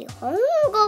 日本語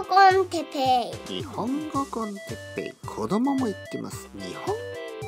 コンテペイ。日本語コンテッペイ。子供も言ってます。日本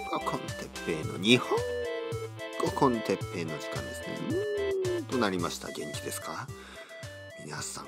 語コンテッペイの日本語コンテッペイの時間ですね。となりました。元気ですか？皆さん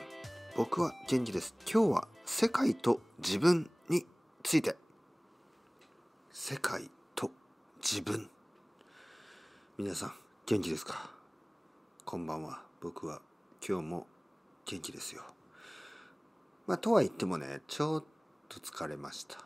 僕は元気です。今日は世界と自分について。世界と自分。皆さん元気ですか？こんばんは。僕は今日も元気ですよ。まあとは言ってもねちょっと疲れました。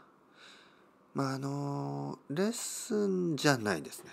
まああのレッスンじゃないですね。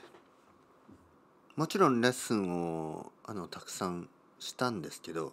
もちろんレッスンをあのたくさんしたんですけど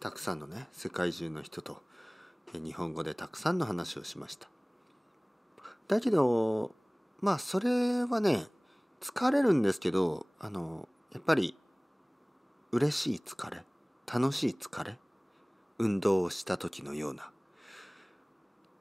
たくさんのね世界中の人と日本語でたくさんの話をしました。だけどまあそれはね疲れるんですけどあのやっぱり嬉しい疲れ楽しい疲れ運動をした時のような。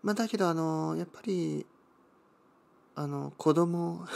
まあだけどあのやっぱりあの子供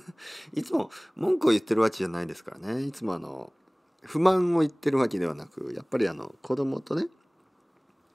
いつも文句を言ってるわけじゃないですからね。いつもあの不満を言ってるわけではなくやっぱりあの子供とね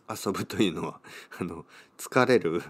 遊ぶというのは あの疲れる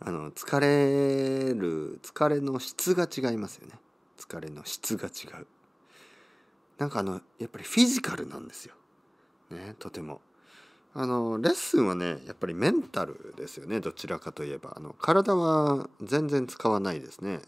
あの疲れる疲れの質が違いますよね。疲れの質が違う。なんかあのやっぱりフィジカルなんですよ。ねとても。あのレッスンはねやっぱりメンタルですよねどちらかといえば。あの体は全然使わないですね。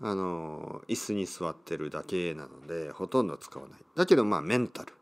あの椅子に座ってるだけなのでほとんど使わない。だけどまあメンタル。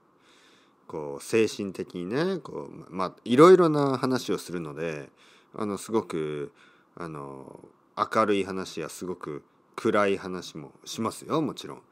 こう精神的にねこうまあいろいろな話をするのであのすごくあの明るい話やすごく暗い話もしますよもちろん。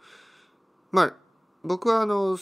まあ僕はあの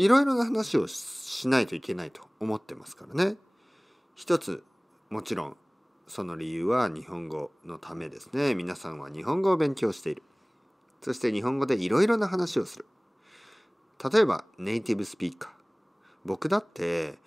いろいろな話をしないといけないと思ってますからね。一つもちろんその理由は日本語のためですね。皆さんは日本語を勉強している。そして日本語でいろいろな話をする。例えばネイティブスピーカー。僕だって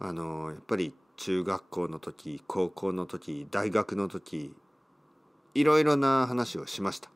あのやっぱり中学校の時高校の時大学の時いろいろな話をしました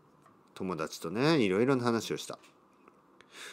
友達とねいろいろな話をした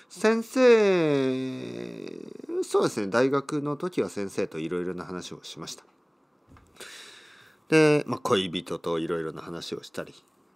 先生そうですね大学の時は先生といろいろな話をしました。で、まあ、恋人といろいろな話をしたり、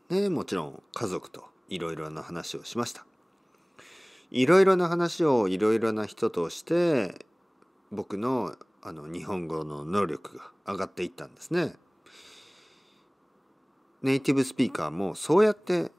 ね、もちろん家族といろいろな話をしました。いろいろな話をいろいろな人として僕のあの日本語の能力が上がっていったんですね。ネイティブスピーカーもそうやって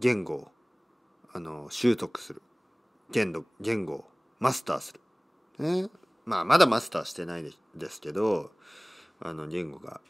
言語をあの習得する。言語言語をマスターする、ね、まあまだマスターしてないですけどあの言語が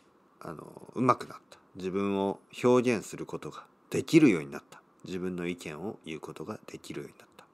あの上手くなった。自分を表現することができるようになった。自分の意見を言うことができるようになった。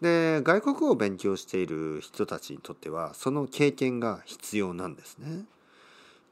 で外国語を勉強している人たちにとってはその経験が必要なんですね。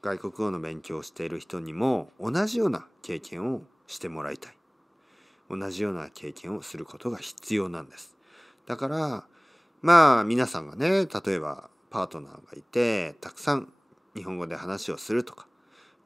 外国語の勉強をしている人にも同じような経験をしてもらいたい。同じような経験をすることが必要なんです。だからまあ皆さんがね例えばパートナーがいてたくさん日本語で話をするとか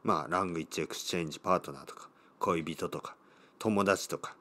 まあラングイッチエクスチェンジパートナーとか恋人とか友達とか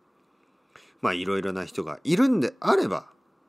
まあいろいろな人がいるんであれば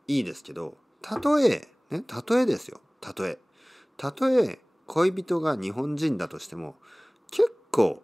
いいですけどたとえねたとえですよたとえ。たとえ恋人が日本人だとしても結構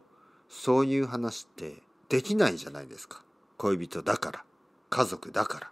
そういう話ってできないじゃないですか。恋人だから家族だから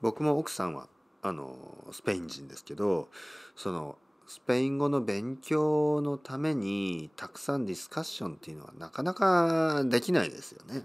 僕も奥さんはあのスペイン人ですけどそのスペイン語の勉強のためにたくさんディスカッションっていうのはなかなかできないですよね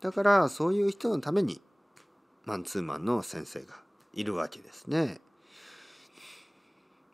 だからそういう人のためにマンツーマンの先生がいるわけですね。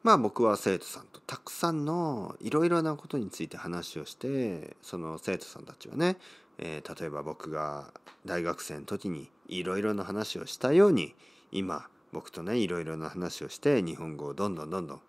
まあ僕は生徒さんとたくさんのいろいろなことについて話をしてその生徒さんたちはね、えー、例えば僕が大学生の時にいろいろな話をしたように今僕とねいろいろな話をして日本語をどんどんどんどん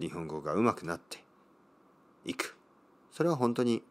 日本語が上手くなっていく。それは本当に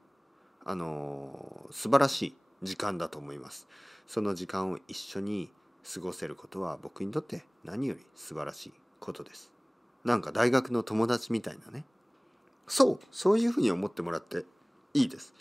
あのー、素晴らしい時間だと思います。その時間を一緒に過ごせることは僕にとって何より素晴らしいことです。なんか大学の友達みたいなね。そうそういうふうに思ってもらっていいです。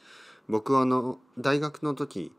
僕はあの大学の時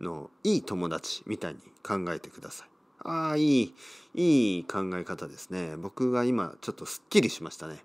のいい友達みたいに考えてください。ああいいいい考え方ですね。僕が今ちょっとすっきりしましたね。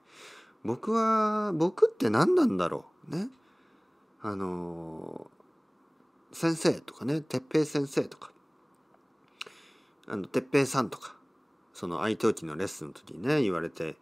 僕は僕って何なんだろうね。あの先生とかね哲平先生とか。あの哲平さんとか。その愛登記のレッスンの時にね言われて。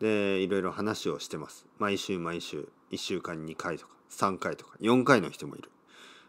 でいろいろ話をしてます。毎週毎週1週間に2回とか。3回とか4回の人もいる。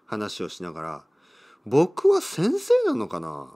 話をしながら僕は先生なのかな？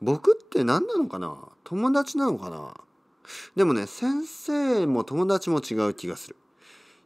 僕って何なのかな？友達なのかな？でもね先生も友達も違う気がする。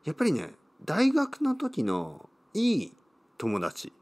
やっぱりね大学の時のいい友達。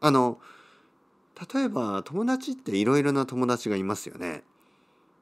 あの例えば友達っていろいろな友達がいますよね。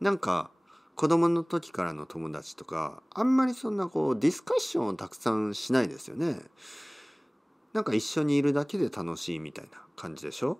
なんか子供の時からの友達とかあんまりそんなこうディスカッションをたくさんしないですよね。なんか一緒にいるだけで楽しいみたいな感じでしょ？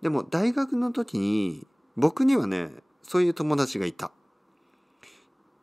でも大学の時に僕にはねそういう友達がいた。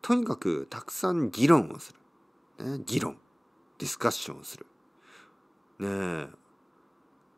とにかくたくさん議論をする、ね、議論。ディスカッションをする。ねえ。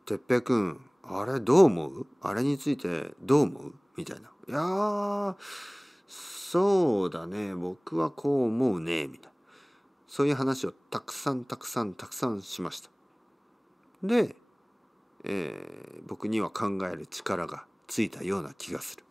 哲平君あれどう思う？あれについてどう思う？みたいな。いやそうだね僕はこう思うねみたいなそういう話をたくさんたくさんたくさんしました。で、えー、僕には考える力がついたような気がする。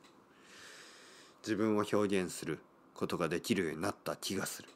自分を表現することができるようになった気がする。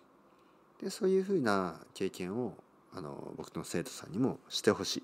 でそういうふうな経験をあの僕の生徒さんにもしてほし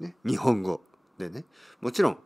い。ね、日本語でねもちろん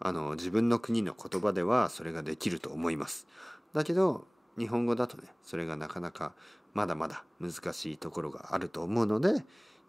あの自分の国の言葉ではそれができると思います。だけど日本語だとねそれがなかなかまだまだ難しいところがあると思うので、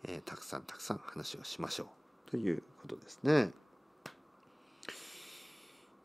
えー、たくさんたくさん話をしましょう。ということですね。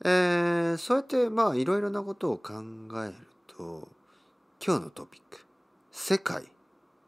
えー、そうやってまあいろいろなことを考えると今日のトピック世界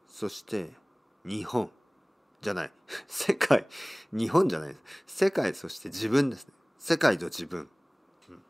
そして 日本じゃない。世界日本じゃない世界そして自分ですね。世界と自分、うん、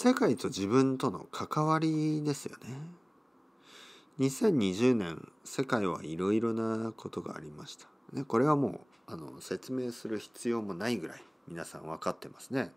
世界と自分との関わりですよね。2020年世界はいろいろなことがありました、ね、これはもうあの説明する必要もないぐらい皆さん分かってますね。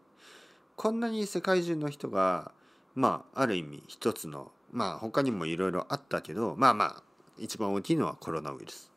こんなに世界中の人がまあある意味一つのまあ他にもいろいろあったけどまあまあ一番大きいのはコロナウイルス。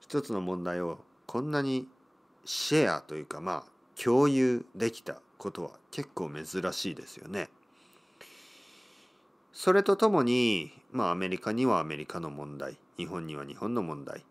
一つの問題をこんなにシェアというかまあ共有できた。ことは結構珍しいですよね。それとともにまあアメリカにはアメリカの問題日本には日本の問題、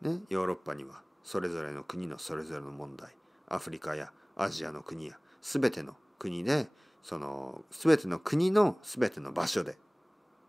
ね、ヨーロッパにはそれぞれの国のそれぞれの問題アフリカやアジアの国や全ての国でその全ての国の全ての場所で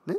ね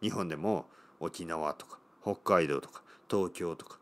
日本でも沖縄とか北海道とか東京とか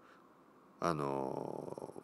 あの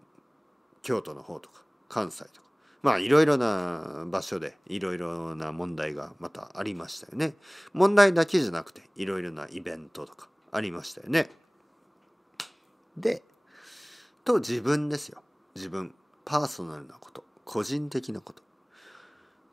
京都の方とか関西とかまあいろいろな場所でいろいろな問題がまたありましたよね。問題だけじゃなくていろいろなイベントとかありましたよね。でと自分ですよ。自分パーソナルなこと個人的なこと。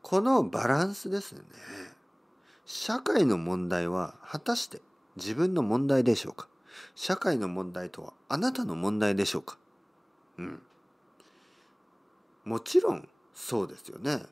このバランスですね。社会の問題は果たして自分の問題でしょうか。社会の問題とはあなたの問題でしょうか。うん。もちろんそうですよね。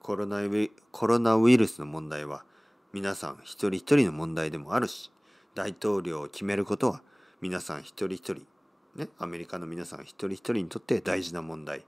コロナウイコロナウイルスの問題は皆さん一人一人の問題でもあるし大統領を決めることは皆さん一人一人ねアメリカの皆さん一人一人にとって大事な問題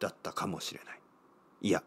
だったかもしれない。いや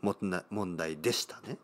問題でしたね。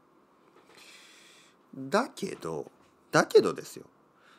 だけどだけどですよ。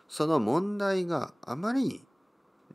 その問題があまりに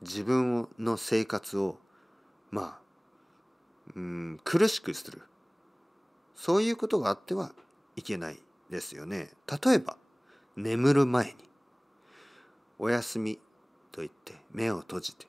自分の生活をまあうん苦しくするそういうことがあってはいけないですよね。例えば眠る前にお休みと言って目を閉じて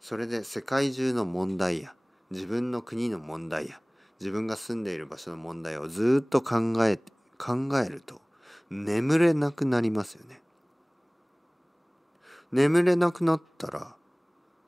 それで世界中の問題や自分の国の問題や自分が住んでいる場所の問題をずっと考え考えると眠れなくなりますよね。眠れなくなったら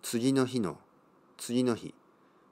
次の日の次の日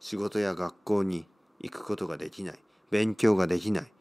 仕事や学校に行くことができない。勉強ができない。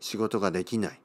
仕事ができない。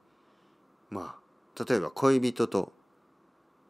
まあ例えば恋人と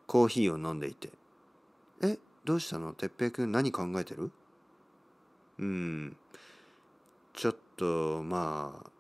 コーヒーを飲んでいて「えどうしたの？哲平君何考えてる?」うん。ちょっとまあ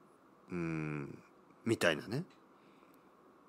うん。みたいなね。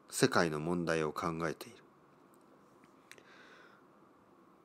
世界の問題を考えている。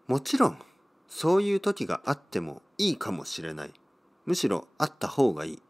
もちろんそういう時があってもいいかもしれない。むしろあった方がいい。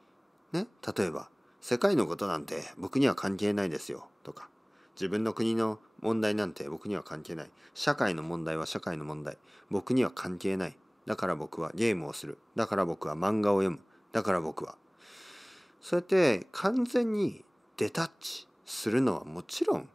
ね？例えば世界のことなんて僕には関係ないですよ。とか自分の国の問題なんて僕には関係ない。社会の問題は社会の問題。僕には関係ない。だから僕はゲームをする。だから僕は漫画を読む。だから僕は。そうやって完全にデタッチするのはもちろん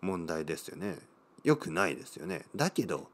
問題ですよね。良くないですよね。だけど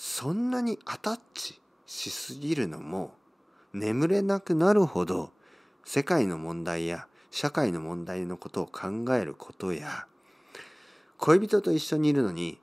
そんなにアタッチしすぎるのも眠れなくなるほど世界の問題や社会の問題のことを考えることや恋人と一緒にいるのに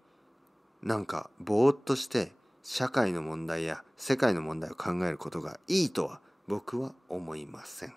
なんかぼーっとして社会の問題や世界の問題を考えることがいいとは僕は思いません。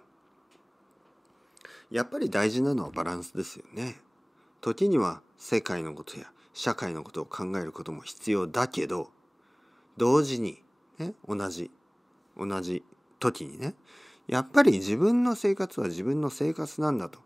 やっぱり大事なのはバランスですよね。時には世界のことや社会のことを考えることも必要だけど同時に、ね、同じ同じ時にねやっぱり自分の生活は自分の生活なんだと。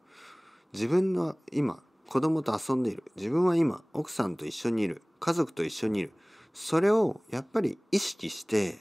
自分の今子供と遊んでいる。自分は今奥さんと一緒にいる。家族と一緒にいる。それをやっぱり意識して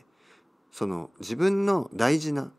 その自分の大事な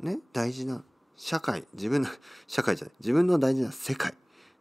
ね大事な社会自分の 社会じゃない自分の大事な世界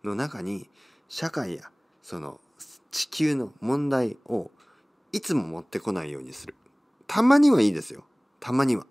の中に社会やその地球の問題をいつも持ってこないようにする。たまにはいいですよ。たまには。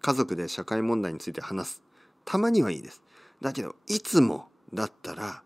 家族で社会問題について話す。たまにはいいです。だけどいつもだったら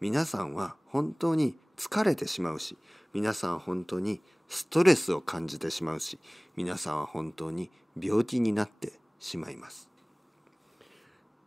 皆さんは本当に疲れてしまうし皆さん本当にストレスを感じてしまうし皆さんは本当に病気になってしまいます。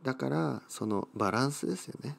だからそのバランスですよね。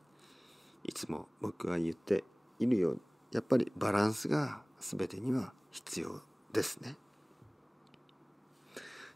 いつも僕が言っているようにやっぱりバランスが全てには必要ですね。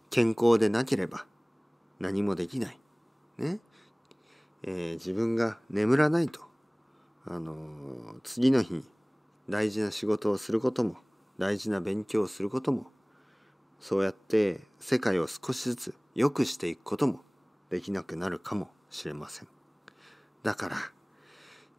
健康でなければ何もできない。ね、えー、自分が眠らないとあのー、次の日に大事な仕事をすることも大事な勉強をすることもそうやって世界を少しずつ良くしていくこともできなくなるかもしれません。だから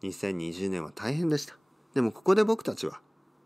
2020年は大変でした。でもここで僕たちは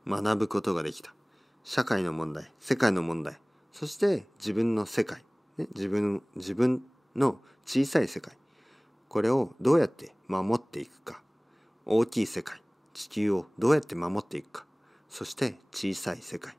学ぶことができた。社会の問題世界の問題。そして自分の世界、ね、自分自分の小さい世界。これをどうやって守っていくか。大きい世界。地球をどうやって守っていくか。そして小さい世界。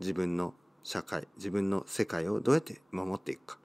自分の社会自分の世界をどうやって守っていくか。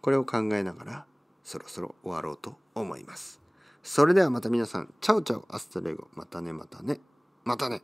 これを考えながらそろそろ終わろうと思います。それではまた皆さん、 ciao ciao hasta luego。またねまたね。またね。